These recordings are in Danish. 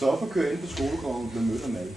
Christoffer kører ind på skolegården og bliver mødt af Malte.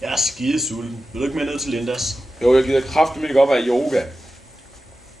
Jeg er skide sulten. Vil du ikke med ned til Lindas? Jo, jeg gider kraftigt ikke op af yoga.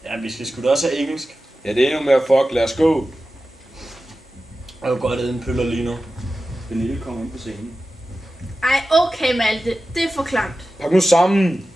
Ja, vi skal sgu da også have engelsk. Ja, det er endnu mere fuck. Lad os gå. Jeg vil godt æde en pøller lige nu. Pernille kommer ind på scenen. Ej, okay Malte, det er for klamt. Pak nu sammen.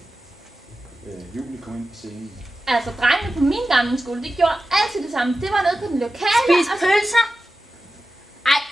Øh, Julie kommer ind på scenen. Altså, drengene på min gamle skole, det gjorde altid det samme. Det var noget på den lokale. Spis og så- pølser?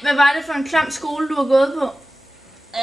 Hvad var det for en klam skole, du har gået på?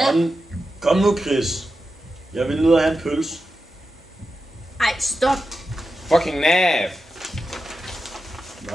Kom, kom nu, Chris. Jeg vil ned og have en pølse. Ej, stop. Fucking nav. Nå.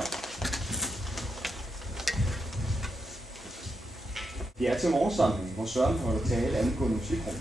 Det er til morgensamlingen, hvor Søren holder tale angående musikrum.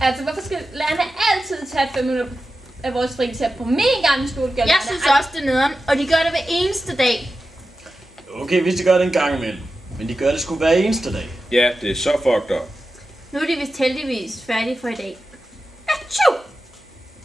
Altså, hvorfor skal lærerne altid tage 5 minutter af vores fritid på min gamle skole? Jeg synes også, det er nederen, og de gør det hver eneste dag. Okay, hvis de gør det en gang imellem. Men de gør det sgu hver eneste dag. Ja, det er så fucked up. Nu er de vist heldigvis færdige for i dag. Achoo!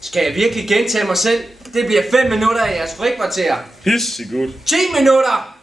Skal jeg virkelig gentage mig selv? Det bliver 5 minutter af jeres frikvarter. Pisse good. 10 minutter!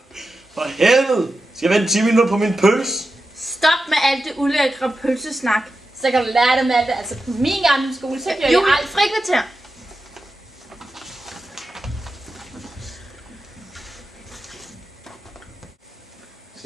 For helvede! Skal jeg vente 10 minutter på min pølse? Stop med alt det ulækre pølsesnak. Så kan du lære dem alt det. Altså, på min gamle skole, så Julie, jeg alt. frikvarter.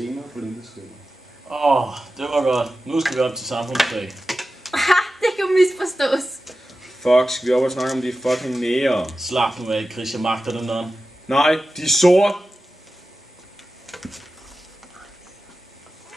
Lindes skriver. Åh, oh, det var godt. Nu skal vi op til samfundsdag. Ha, det kan misforstås. Fuck, skal vi op og snakke om de fucking nære? Slap nu af, Chris. Jeg magter den on. Nej, de er sort.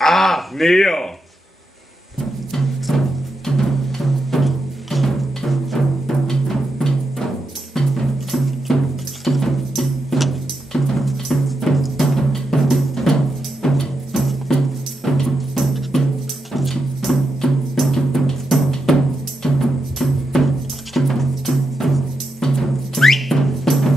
Ah, nære.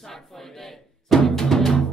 Tak for i dag. Tak for i dag.